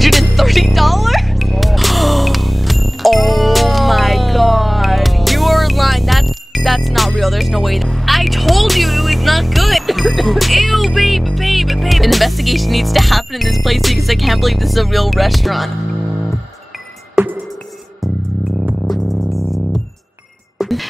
$130? oh my god. You are lying. That's that's not real. There's no way. I told you it was not good. Ew, babe, babe, babe. An investigation needs to happen in this place because I can't believe this is a real restaurant.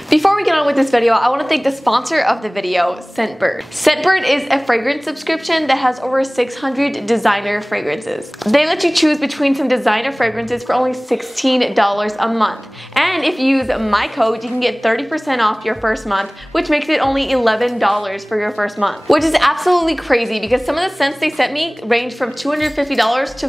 Before we get on with this video, I want to thank the sponsor of the video, Scentbird. Scentbird is a fragrance subscription that has over 600 designer fragrances. They let you choose between some designer fragrances for only $16 a month. And if you use my code, you can get 30% off your first month, which makes it only $11 for your first month. Which is absolutely crazy because some of the scents they sent me range from $250 to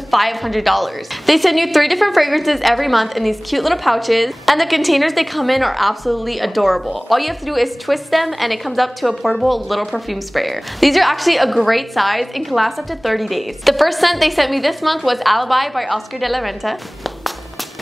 $500. They send you three different fragrances every month in these cute little pouches, and the containers they come in are absolutely adorable. All you have to do is twist them and it comes up to a portable little perfume sprayer. These are actually a great size and can last up to 30 days. The first scent they sent me this month was Alibi by Oscar de la Renta.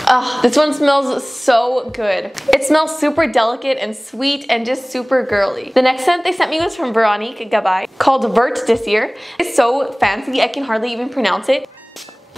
Oh, this one smells so good. It smells super delicate and sweet and just super girly. The next scent they sent me was from Veronique Gabai called Vert Désir. It's so fancy I can hardly even pronounce it.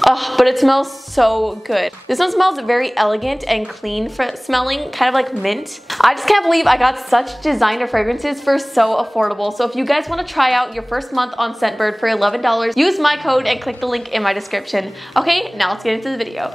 Oh, but it smells so good. This one smells very elegant and clean for smelling, kind of like mint. I just can't believe I got such designer fragrances for so affordable. So if you guys want to try out your first month on Scentbird for $11, use my code and click the link in my description. Okay, now let's get into the video.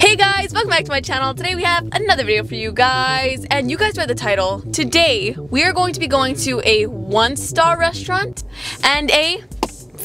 Hey guys, welcome back to my channel. Today we have another video for you guys, and you guys read the title. Today, we are going to be going to a one-star restaurant and a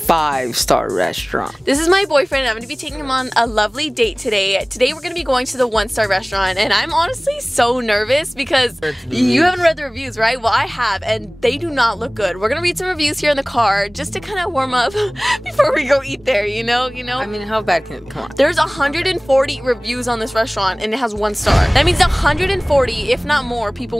five star restaurant. This is my boyfriend and I'm gonna be taking him on a lovely date today. Today we're gonna be going to the one star restaurant and I'm honestly so nervous because you haven't read the reviews, right? Well, I have and they do not look good. We're gonna read some reviews here in the car just to kind of warm up before we go eat there, you know? You know? I mean, how bad can it come on? There's 140 reviews on this restaurant and it has one star. That means 140, if not more, people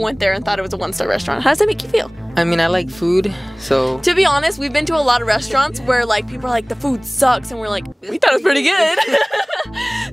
went there and thought it was a one star restaurant. How does that make you feel? I mean, I like food, so. To be honest, we've been to a lot of restaurants where like people are like, the food sucks, and we're like, we thought it was pretty good.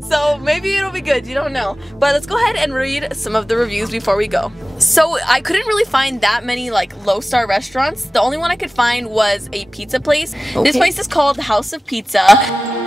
so maybe it'll be good, you don't know. But let's go ahead and read some of the reviews before we go. So I couldn't really find that many like low star restaurants. The only one I could find was a pizza place. Okay. This place is called House of Pizza.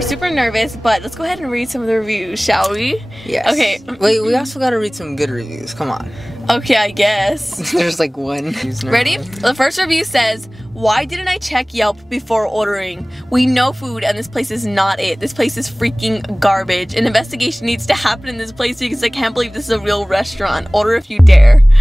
We're super nervous, but let's go ahead and read some of the reviews, shall we? Yes. Okay. Wait, we also gotta read some good reviews. Come on. Okay, I guess. There's like one. Ready? The first review says, why didn't I check Yelp before ordering? We know food and this place is not it. This place is freaking garbage. An investigation needs to happen in this place because I can't believe this is a real restaurant. Order if you dare.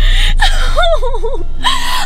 Oh.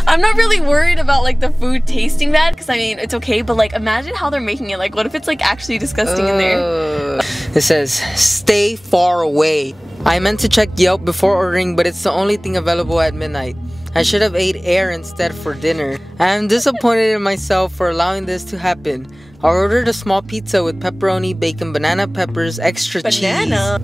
I'm not really worried about like the food tasting bad because I mean it's okay but like imagine how they're making it. Like what if it's like actually disgusting uh, in there? It says stay far away. I meant to check Yelp before ordering but it's the only thing available at midnight. I should have ate air instead for dinner. I am disappointed in myself for allowing this to happen I ordered a small pizza with pepperoni, bacon, banana peppers, extra banana. cheese,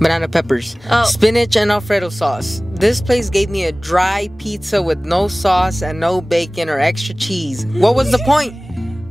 banana peppers, oh. spinach, and Alfredo sauce. This place gave me a dry pizza with no sauce and no bacon or extra cheese. What was the point?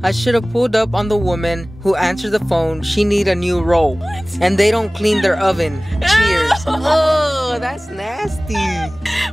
I should have pulled up on the woman who answered the phone. She need a new roll. What? And they don't clean their oven. Cheers. oh, that's nasty.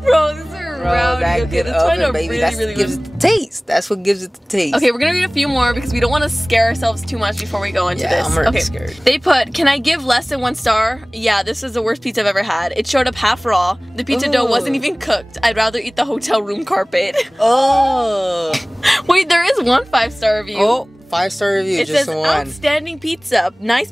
Bro, this is Bro. That okay, good oven, baby. Really, that's really gives it the taste. That's what gives it the taste. Okay, we're gonna read a few more because we don't want to scare ourselves too much before we go into yeah, this. I'm already okay. scared. They put, can I give less than one star? Yeah, this is the worst pizza I've ever had. It showed up half raw. The pizza Ooh. dough wasn't even cooked. I'd rather eat the hotel room carpet. Oh. Wait, there is one five star review. Oh. Five star review, it just says, one. Outstanding pizza. Nice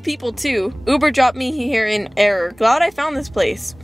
people too. Uber dropped me here in error. Glad I found this place.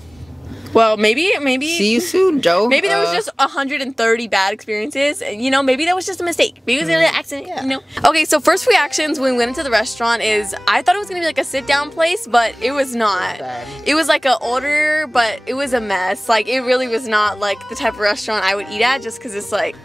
Well, maybe, maybe. See you soon, Joe. Maybe there was uh, just 130 bad experiences. You know, maybe that was just a mistake. Maybe it was an mm, accident. Yeah. You know. Okay, so first reactions when we went into the restaurant is I thought it was gonna be like a sit down place, but it was not. It was like an order, but it was a mess. Like it really was not like the type of restaurant I would eat at, just because it's like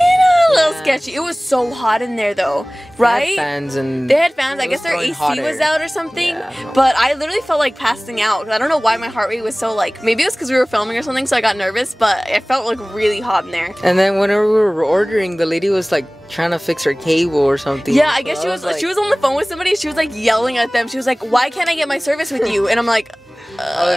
a little sketchy. It was so hot in there though, right? They had fans and They had fans. I guess their AC hot was out or something. Yeah, but I literally felt like passing out. I don't know why my heart rate was so like. Maybe it was because we were filming or something, so I got nervous. But it felt like really hot in there. And then whenever we were ordering, the lady was like trying to fix her cable or something. Yeah, I So guess she was, like, she was on the phone with somebody. She was like yelling at them. She was like, "Why can't I get my service with you?" And I'm like. I was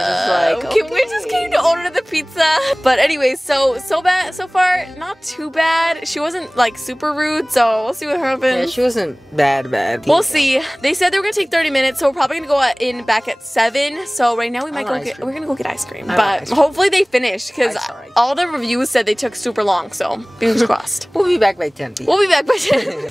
just like, Uh, can we just came to order the pizza? But anyways, so so bad so far, not too bad. She wasn't like super rude, so we'll see what happens. Yeah, she wasn't bad, bad. We'll see. They said they were gonna take 30 minutes, so we're probably gonna go in back at seven. So right now we might go get. cream. We're gonna go get ice cream, I but ice cream. hopefully they finish because Ice or ice. all the reviews said they took super long. So fingers crossed. We'll be back by 10 p.m. We'll be back by 10.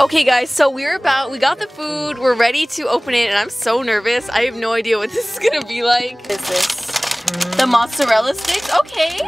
Okay guys, so we're about, we got the food, we're ready to open it and I'm so nervous. I have no idea what this is gonna be like. What is this? The mozzarella sticks, okay.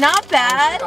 Not bad.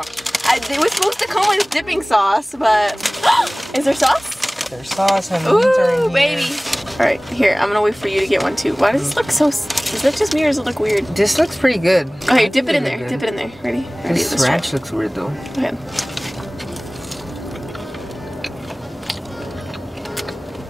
I, it was supposed to come with dipping sauce, but is there sauce? There's sauce and meats are in Ooh, here. baby. All right, here, I'm gonna wait for you to get one too. Why does this look so, s- is that just me or does it look weird? This looks pretty good. Okay, dip it in there, dip it in there. Ready? Ready, This ranch looks weird though. Go ahead.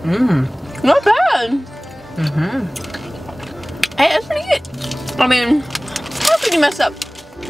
Mmm. Not bad. Mm-hmm. Hey, that's pretty good. I mean, how could you mess up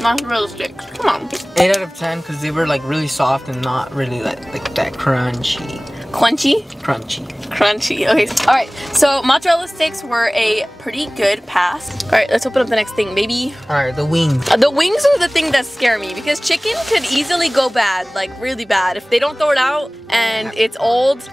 mozzarella sticks? Come on. 8 out of 10 because they were like really soft and not really like, like that crunchy. Crunchy? Crunchy. Crunchy. Okay. All right. So mozzarella sticks were a pretty good pass. All right. Let's open up the next thing. Maybe Alright, the wings. uh, the wings are the thing that scare me because chicken could easily go bad, like really bad, if they don't throw it out and it's old.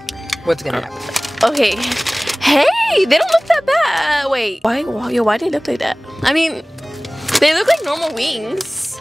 What's gonna happen? Okay. Hey, they don't look that bad. Wait. Why? Why? Yo, why do they look like that? I mean, they look like normal wings.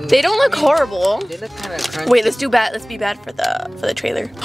They don't look horrible. They look kind of crunchy. Wait, let's do bad. Let's be bad for the for the trailer.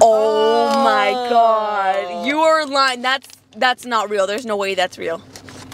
oh my god, you are lying. That's that's not real. There's no way that's real.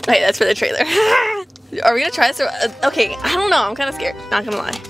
Okay, that's for the trailer. are we gonna try this? Or, uh, okay, I don't know. I'm kind of scared. Not gonna lie.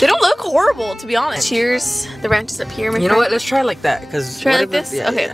They don't look horrible, to be honest. Cheers. The ranch is up here. My You know friend. what? Let's try like that because Try like this? Okay.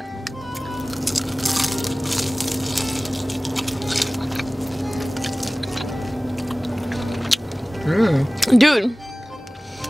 Mmm. Dude,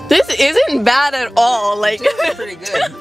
this isn't bad at all. Like, pretty good.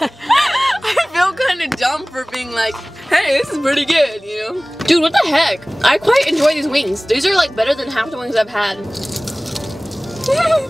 I feel kind of dumb for being like, hey, this is pretty good, you know? Dude, what the heck? I quite enjoy these wings. These are like better than half the wings I've had.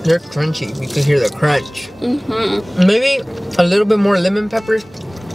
They're crunchy. You can hear the crunch. hmm Maybe a little bit more lemon peppers.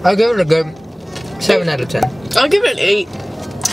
I'll give it a good 7 out of 10. I'll give it an eight.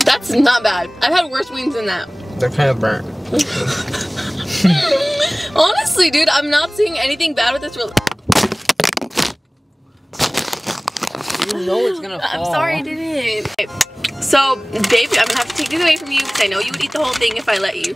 That's not bad. I've had worse wings than that. They're kind of burnt. Honestly, dude, I'm not seeing anything bad with this. Rel- You know it's gonna fall. I'm sorry, I didn't. Okay, So, babe, I'm gonna have to take these away from you because I know you would eat the whole thing if I let you.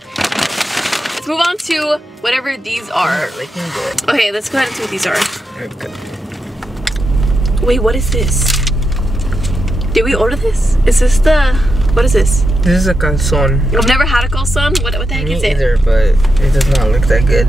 Let's move on to whatever these are. Okay, let's go ahead and see what these are. Wait, what is this? Did we order this? Is this the, what is this? This is a calzone. I've never had a calzone. What, what the heck Me is it? either, but it does not look that good.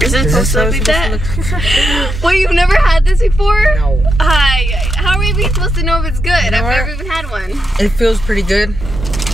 Is it this supposed to look that? Wait, you've never had this before? No. Hi. How are we supposed to know if it's good? I've know never even had one. It feels pretty good.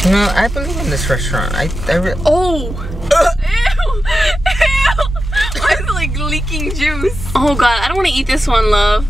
No, I believe in this restaurant. I, I Oh. Ew. Ew. Why is it like leaking juice? Oh god, I don't want to eat this one, love.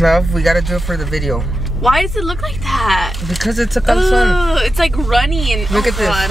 love, we gotta do it for the video. Why does it look like that? Because it's a calzone. Ugh, it's like runny and Look oh at this. god.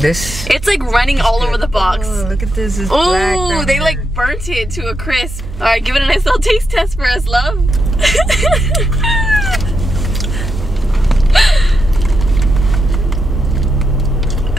This. It's like running all over the box. Oh, look at this. It's Oh, they here. like burnt it to a crisp. All right, give it a nice little taste test for us, love.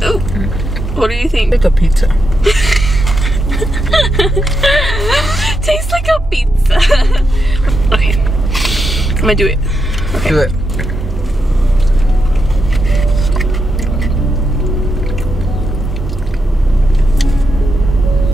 Ooh, what do you think? like a pizza. Tastes like a pizza. okay, I'm gonna do it. Do it.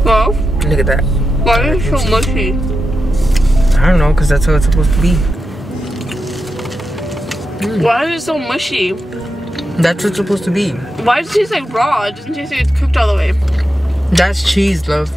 Well, Look at that. why is it so mushy? I don't know, because that's how it's supposed to be. Hmm. Why is it so mushy? That's what it's supposed to be. Why does it taste like raw? It doesn't taste like it's cooked all the way. That's cheese, love.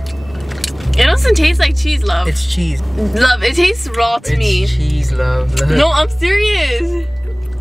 It doesn't taste like cheese, love. It's cheese. love, it tastes raw to it's me. cheese, love. No, I'm serious.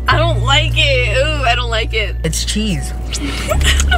I don't like it. Ooh, I don't like it. It's cheese.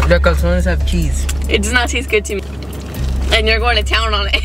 Look, Calzones have cheese. It does not taste good to me. And you're going to town on it.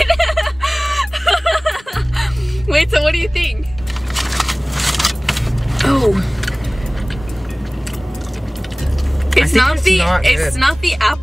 Wait, so what do you think? Oh. It's not it's the not it's not the app.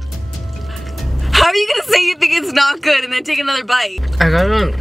How are you gonna say you think it's not good and then take another bite? I gotta,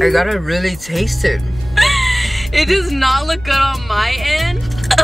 I gotta really taste it. It does not look good on my end.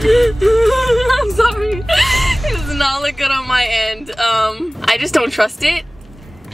I'm sorry. It does not look good on my end. Um, I just don't trust it.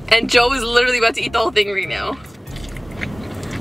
And Joe is literally about to eat the whole thing right now.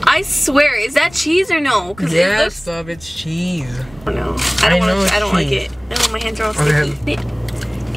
I swear, is that cheese or no? Because Yes, it looks. love, it's cheese. Oh, no, I I don't know want. it's I don't like it. No, my hands are all Okay. sticky.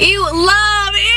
Ew, love, ew.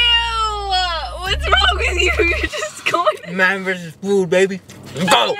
What's wrong with you? You're just going. Man versus food, baby. Go!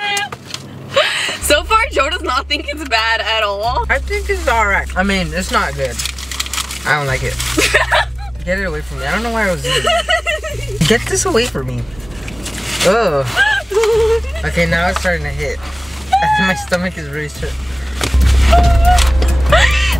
So far, Joe does not think it's bad at all. I think it's alright. I mean, it's not good. I don't like it. Get it away from me. I don't know why I was eating it. Get this away from me. Ugh. Okay, now it's starting to hit. My stomach is really str-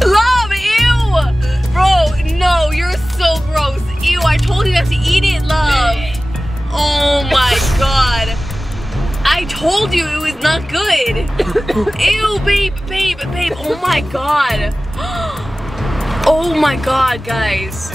Love, ew! Bro, no, you're so gross. Ew, I told you not to eat it, love. Oh my god. I told you it was not good. Ew, babe, babe, babe. Oh my god. Oh my god, guys.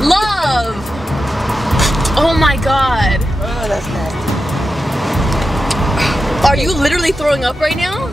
Love. Oh my god. Oh, that's nasty. Are you literally throwing up right now?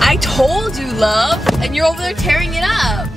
I told you, love, and you're over there tearing it up.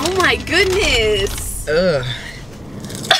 Oh my goodness. Ugh.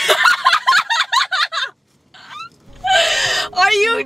Are you?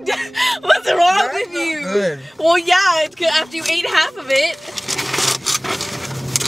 What's wrong That's with you? good. Well, yeah, it's good after you ate half of it.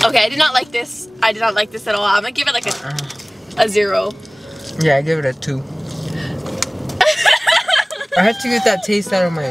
Okay, I did not like this. I did not like this at all. I'm gonna give it like a, Uh, a zero. yeah, I give it a two. I had to get that taste out of my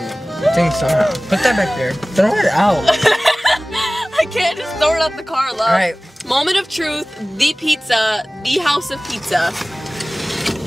thing somehow. Put that back there. Throw it out. I can't just throw it out the car, love. Alright. Moment of truth, the pizza, the house of pizza.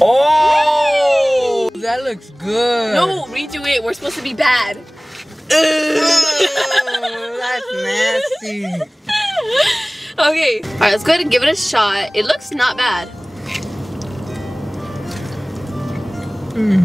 Oh, that looks good. No, redo it. We're supposed to be bad. Oh, that's nasty. Okay. All right, let's go ahead and give it a shot. It looks not bad. Mm.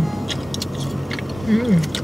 Mm.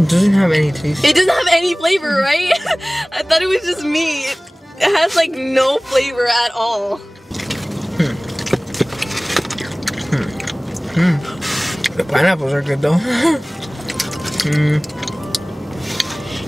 It doesn't have any taste. It doesn't have any flavor, right? I thought it was just me. It has like no flavor at all. Hmm. Hmm. Hmm. The pineapples are good though. mm.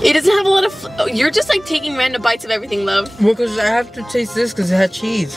It doesn't have a lot of. Oh, you're just like taking random bites of everything, love. Well, because I have to taste this because it had cheese.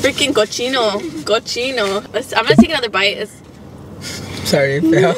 Freaking cochino, cochino. Let's, I'm gonna take another bite. It's, Sorry, it failed.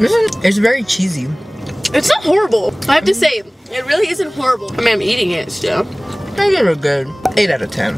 Listen, it's very cheesy. it's not horrible. I have to say, it really isn't horrible. I mean, I'm eating it still. I give it a good 8 out of 10.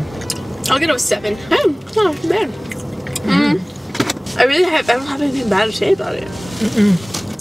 I'll give it a seven. Oh, it's not bad. Mm. I really have. I don't have anything bad to say about it.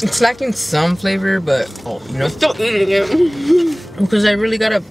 It's lacking some flavor, but, oh, you know, Still eating it. because I really gotta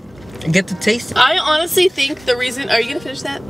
get the taste. I honestly think the reason. Are you gonna finish that?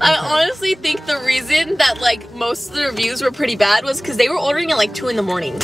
I honestly think the reason that like most of the reviews were pretty bad was because they were ordering at like two in the morning.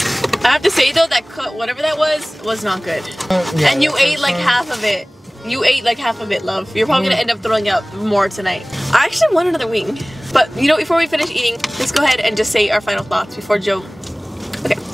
I have to say though that cut whatever that was was not good. Oh, yeah, and you ate like half of it. You ate like half of it, love. You're probably Mm. gonna end up throwing up more tonight. I actually want another wing. But you know, before we finish eating, let's go ahead and just say our final thoughts before Joe.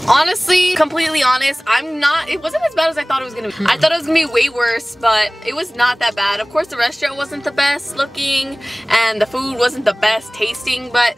Honestly, completely honest, I'm not it wasn't as bad as I thought it was gonna be. I thought it was gonna be way worse, but it was not that bad. Of course the restaurant wasn't the best looking and the food wasn't the best tasting, but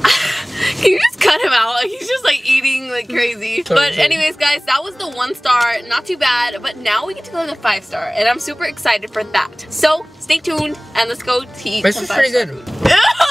Can you just cut him out? He's just like eating like crazy. But anyways, guys, that was the one star. Not too bad. But now we get to go to the five star, and I'm super excited for that. So stay tuned and let's go to eat This some is pretty good.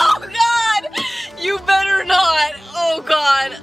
You better not. Oh God.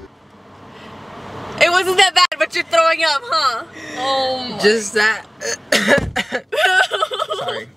It wasn't that bad, but you're throwing up, huh? Oh my. Just that. Sorry.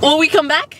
Will we come back?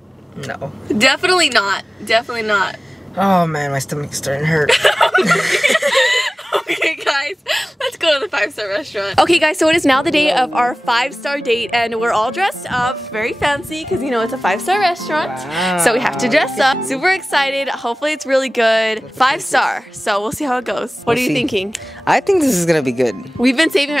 No. Definitely not. Definitely not. Oh man, my stomach's starting to hurt. okay, guys, let's go go to the five star restaurant. Okay, guys, so it is now the day of our five star date, and we're all dressed up, very fancy, because you know it's a five star restaurant. Wow. So we have to dress up. Super excited. Hopefully, it's really good. Five star. So we'll see how it goes. What We'll are you see. thinking? I think this is gonna be good. We've been saving our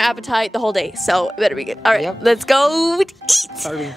appetite the whole day, so it better be good. All right, Yep. let's go eat.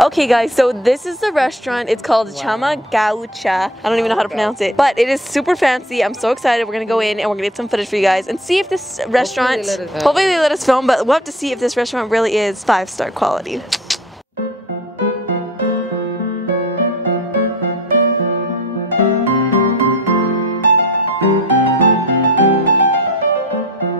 Okay, guys, so this is the restaurant. It's called Chama Gaucha. I don't even know how to pronounce it, but it is super fancy. I'm so excited. We're gonna go in and we're gonna get some footage for you guys and see if this restaurant. let us- hopefully they let us film, but we'll have to see if this restaurant really is five star quality.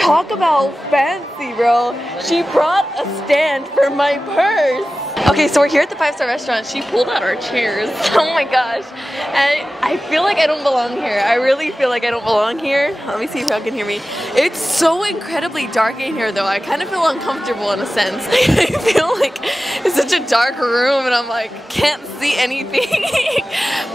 Talk about fancy, bro. She brought a stand for my purse. Okay, so we're here at the five star restaurant. She pulled out our chairs. Oh my gosh. And I feel like I don't belong here. I really feel like I don't belong here. Let me see if y'all can hear me. It's so incredibly dark in here though. I kind of feel uncomfortable in a sense. I feel like it's such a dark room and I'm like, can't see anything.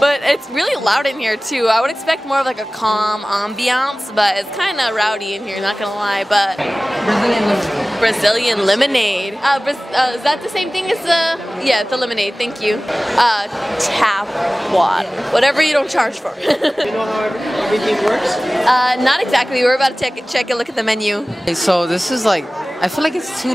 but it's really loud in here too. I would expect more of like a calm ambiance, but it's kind of rowdy in here, not gonna lie. But Brazilian lemonade. Brazilian lemonade. Uh, uh, is that the same thing as the? Yeah, the lemonade. Thank you. Uh, tap water. Whatever you don't charge for. You know how everything works? uh, not exactly. We're about to check check and look at the menu. Okay, so this is like, I feel like it's too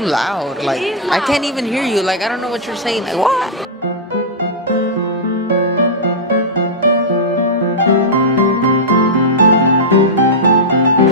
loud. Like, is I can't even hear you. Like, I don't know what you're saying. Like, what?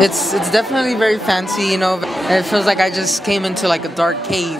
It's it's definitely very fancy, you know. And it feels like I just came into like a dark cave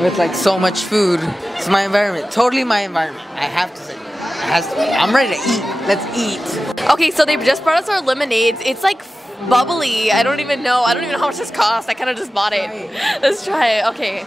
with like so much food. It's my environment, totally my environment. I have to say, it has to be. I'm ready to eat. Let's eat. Okay, so they just brought us our lemonades. It's like bubbly. I don't even know. I don't even know how much this cost. I kind of just bought it. Let's try it. Okay.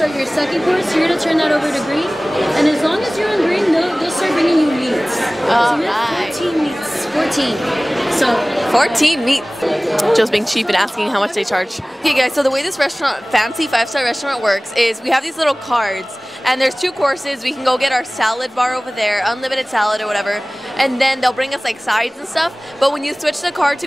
Start your second course, you're going to turn that over to green. And as long as you're on green, they'll, they'll start bringing you meats. so oh, Alright. have 14 meats. 14. So 14 meats. Just being cheap and asking how much they charge. Okay, guys, so the way this restaurant, fancy five star restaurant works is we have these little cards, and there's two courses. We can go get our salad bar over there, unlimited salad or whatever, and then they'll bring us like sides and stuff. But when you switch the card to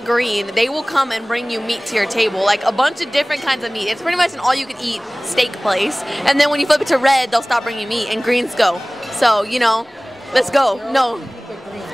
green, they will come and bring you meat to your table, like a bunch of different kinds of meat. It's pretty much an all you can eat steak place. And then when you flip it to red, they'll stop bringing meat, and greens go. So, you know, let's go. No.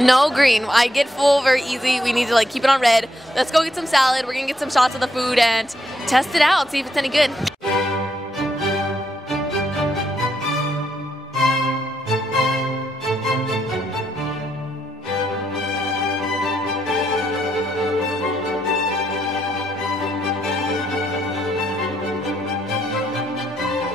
No green. I get full very easy. We need to like keep it on red. Let's go get some salad. We're gonna get some shots of the food and test it out. See if it's any good.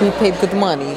We paid good money.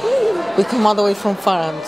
We come all the way from France.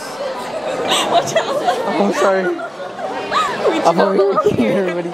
Watch out. Oh, I'm sorry. I'm over here, everybody.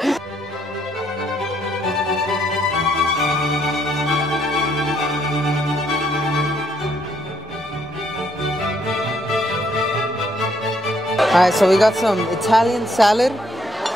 Alright, so we got some Italian salad,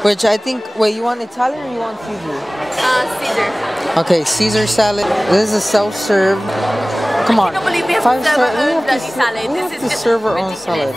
which I think, wait, you want Italian or you want Caesar? Uh, Caesar. Okay, Caesar salad. This is a self-serve. Come on. cannot believe we have Five to serve our own bloody salad. We This have is to just serve our own salad.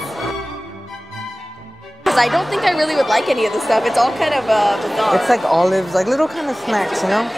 Because I don't think I really would like any of this stuff. It's all kind of uh, bizarre. It's like olives, like little kind of snacks, you know?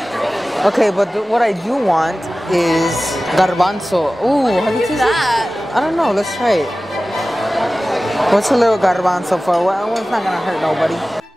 Okay, but what I do want is garbanzo. Ooh, have you What is tasted that? I don't know, let's try it. What's a little garbanzo for? Well, it's not gonna hurt nobody.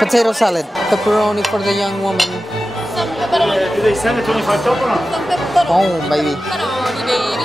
Potato salad, pepperoni for the young woman. Some pepperoni. Do they send a 25 top or not? Some pepperoni. Oh, baby. Pepperoni, baby.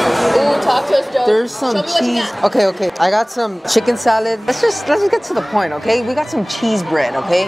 Ooh, talk Joe. There's some Show me what you cheese. Okay, okay. I got some chicken salad. Let's just let's just get to the point, okay? We got some cheese bread, okay?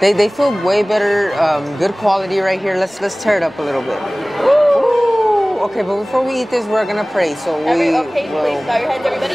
They they feel way better, um, good quality right here. Let's let's tear it up a little bit. Ooh, okay, but before we eat this, we're gonna pray. So we Every, okay, will- please bow your heads, everybody.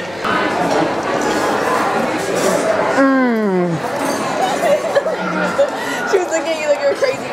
Mm. she was looking at you like you were crazy.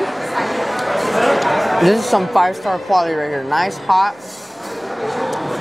This is some five star quality right here. Nice, hot,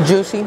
juicy.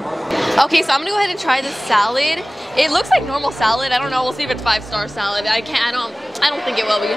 Okay, so I'm gonna go ahead and try this salad. It looks like normal salad. I don't know. We'll see if it's five star salad. I can't. I don't. I don't think it will be.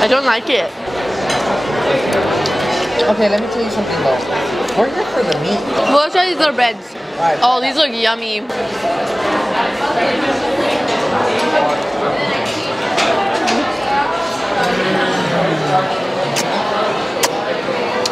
I don't like it. Okay, let me tell you something though. We're here for the meat. Well, let's try these little breads. Alright. Oh, these look yummy.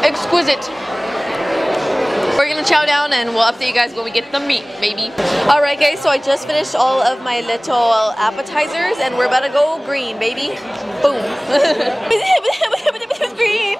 Exquisite. We're gonna chow down and we'll update you guys when we get the meat, baby. All right, guys, so I just finished all of my little appetizers and we're about to go green, baby. Boom. green.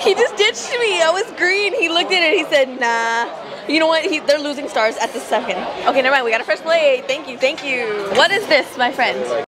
He just ditched me. I was green. He looked at it. He said, nah. You know what? He, they're losing stars at the second. Okay, never mind. We got a fresh plate. Thank you. Thank you. What is this, my friend?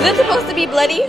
Is it supposed to be bloody?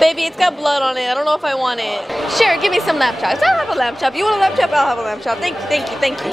Baby, it's got blood on it. I don't know if I want it. Sure, give me some lamb chops. I'll have a lamb chop. You want a lamb chop? I'll have a lamb chop. Thank you, thank you, thank you.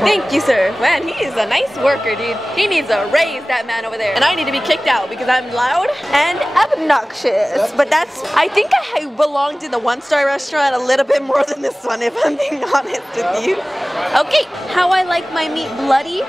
Thank you, sir. Man, he is a nice worker, dude. He needs a raise, that man over there. And I need to be kicked out because I'm loud and obnoxious. But that's, I think I belonged in the one-star restaurant a little bit more than this one, if I'm being honest with you. Okay, how I like my meat bloody,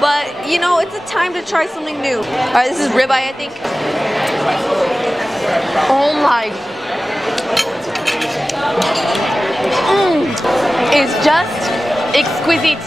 but you know, it's a time to try something new. All right, this is ribeye, I think. Oh my. Mmm. It's just exquisite.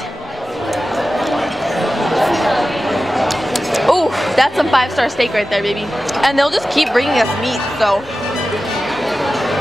Ooh, that's some five-star steak right there, baby. And they'll just keep bringing us meat, so.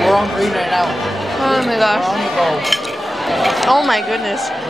We're on green right now. Oh my gosh. on the go. Oh my goodness.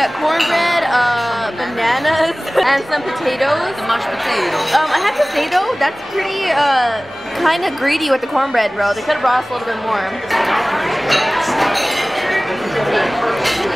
Got cornbread, uh, bananas, and some potatoes. The mashed potatoes. Um, I have to say though, that's pretty, uh, kind of greedy with the cornbread, bro. They could have brought us a little bit more.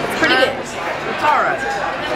It's pretty good. It's alright.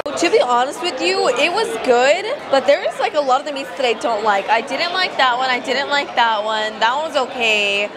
To be honest with you, it was good, but there is like a lot of the meats that I don't like. I didn't like that one. I didn't like that one. That one was okay.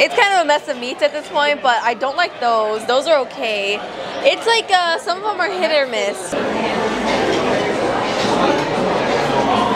It's kind of a mess of meats at this point, but I don't like those. Those are okay. It's like uh, some of them are hit or miss.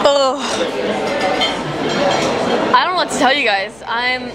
Ugh. I don't know what to tell you guys. I'm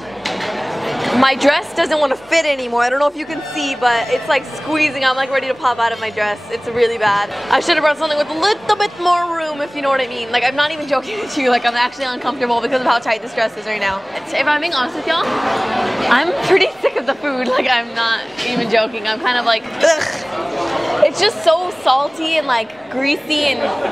my dress doesn't want to fit anymore. I don't know if you can see, but it's like squeezing. I'm like ready to pop out of my dress. It's really bad. I should have brought something with a little bit more room, if you know what I mean. Like, I'm not even joking with you. Like, I'm actually uncomfortable because of how tight this dress is right now. If I'm being honest with y'all, I'm pretty sick of the food. Like, I'm not even joking. I'm kind of like, ugh. It's just so salty and like greasy and.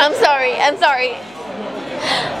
I'm sorry. I'm sorry.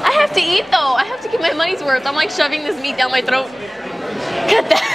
I have to eat though. I have to get my money's worth. I'm like shoving this meat down my throat. Cut that.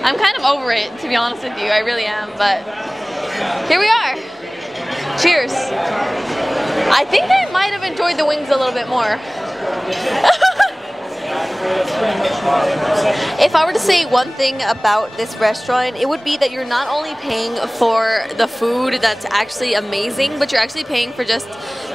I'm kind of over it, to be honest with you. I really am, but here we are. Cheers. I think I might have enjoyed the wings a little bit more. If I were to say one thing about this restaurant, it would be that you're not only paying for the food that's actually amazing, but you're actually paying for just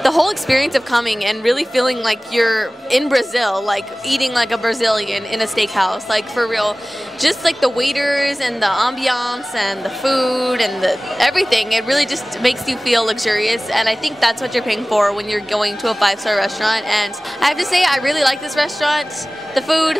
the whole experience of coming and really feeling like you're in Brazil, like eating like a Brazilian in a steakhouse, like for real. Just like the waiters and the ambiance and the food and the everything, it really just makes you feel luxurious. And I think that's what you're paying for when you're going to a five star restaurant. And I have to say, I really like this restaurant. The food,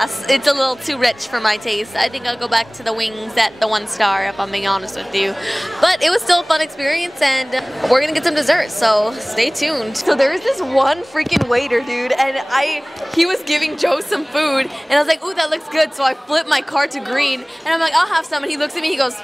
It's a little too rich for my taste. I think I'll go back to the wings at the one star if I'm being honest with you. But it was still a fun experience and we're gonna get some dessert, so stay tuned. So there's this one freaking waiter, dude, and I he was giving Joe some food and I was like, ooh, that looks good. So I flipped my card to green and I'm like, I'll have some. And he looks at me, he goes,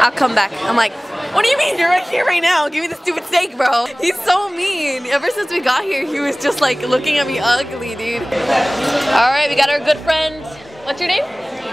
I'll come back. I'm like, what do you mean? You're right here right now. Give me the stupid steak, bro. He's so mean. Ever since we got here, he was just like looking at me ugly, dude. All right, we got our good friend. What's your name?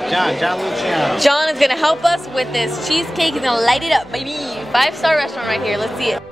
John, John Luciano. John is gonna help us with this cheesecake. He's gonna light it up, baby. Five star restaurant right here. Let's see it.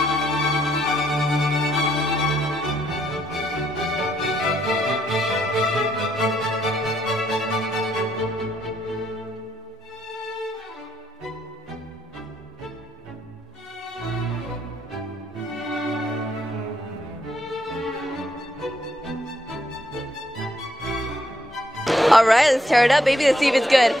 All right, let's tear it up, baby. Let's see if it's good.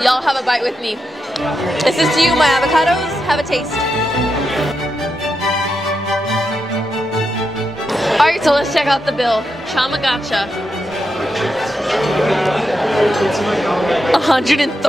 Y'all have a bite with me. This is to you, my avocados. Have a taste. All right, so let's check out the bill. Chama Gaucha. $130?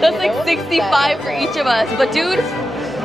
That's like 65 for each of us. But dude,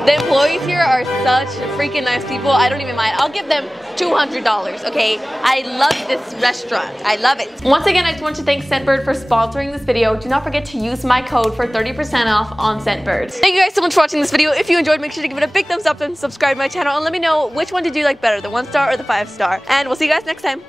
the employees here are such freaking nice people. I don't even mind. I'll give them $200, okay? I love this restaurant. I love it. Once again, I just want to thank Scentbird for sponsoring this video. Do not forget to use my code for 30% off on Scentbird. Thank you guys so much for watching this video. If you enjoyed, make sure to give it a big thumbs up and subscribe to my channel. And let me know which one did you like better, the one star or the five star. And we'll see you guys next time.